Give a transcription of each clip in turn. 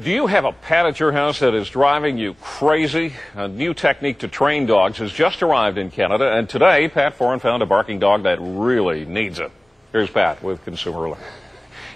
Do you have a pet at your house that is driving you crazy? A new technique to train dogs has just arrived in Canada, and today Pat Foran found a barking dog that really needs it. Here's Pat with Consumer Alert.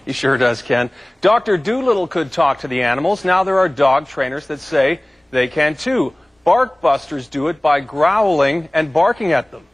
He sure does, Ken. Dr. Dolittle could talk to the animals. Now there are dog trainers that say they can too. Bark Busters do it by growling and barking at them.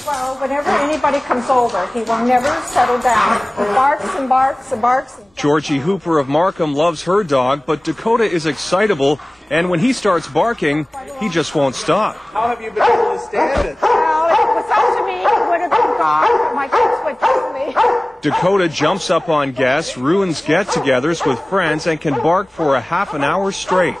Well, whenever anybody comes over, he will never settle down. He barks and barks and barks. And Georgie Hooper of Markham loves her dog, but Dakota is excitable, and when he starts barking, he just won't stop. How have you been able to stand it? well, if it was up to me, he would have been gone, but my kids would kiss me. Dakota jumps up on guests, ruins get-togethers with friends, and can bark for a half an hour straight.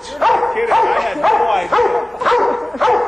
Kidding, I had no idea.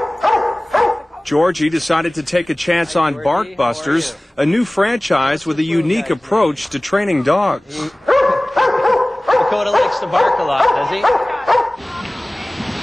Georgie decided to take a chance on Bark Busters, a new franchise with a unique approach to training dogs. Dakota likes to bark a lot, does he?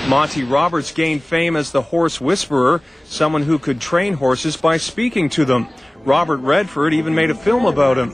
Monty Roberts gained fame as the horse whisperer, someone who could train horses by speaking to them. Robert Redford even made a film about him.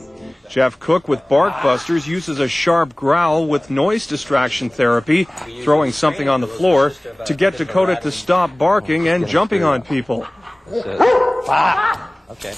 Jeff Cooke with Bark Busters uses a sharp growl with noise distraction therapy, throwing something on the floor, to get Dakota to stop barking and jumping on people. Bah. Okay.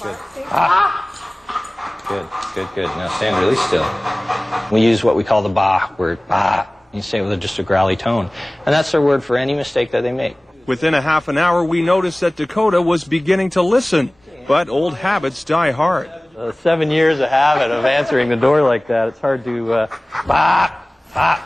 Good. Ah. Good, good, good. Now stand really still. We use what we call the bah word. Bah. You say it with just a growly tone. And that's their word for any mistake that they make. Within a half an hour, we noticed that Dakota was beginning to listen, but old habits die hard. Uh, seven years of habit of answering the door like that, it's hard to, uh, bah, bah.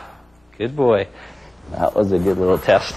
Good boy. That was a good little test.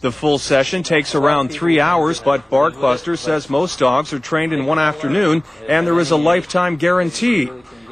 The full session takes around three hours, but Bark Buster says most dogs are trained in one afternoon, and there is a lifetime guarantee.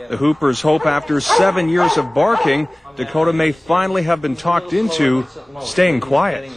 The Hoopers hope after seven years of barking, Dakota may finally have been talked into staying quiet.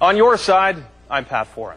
On your side, I'm Pat Foran.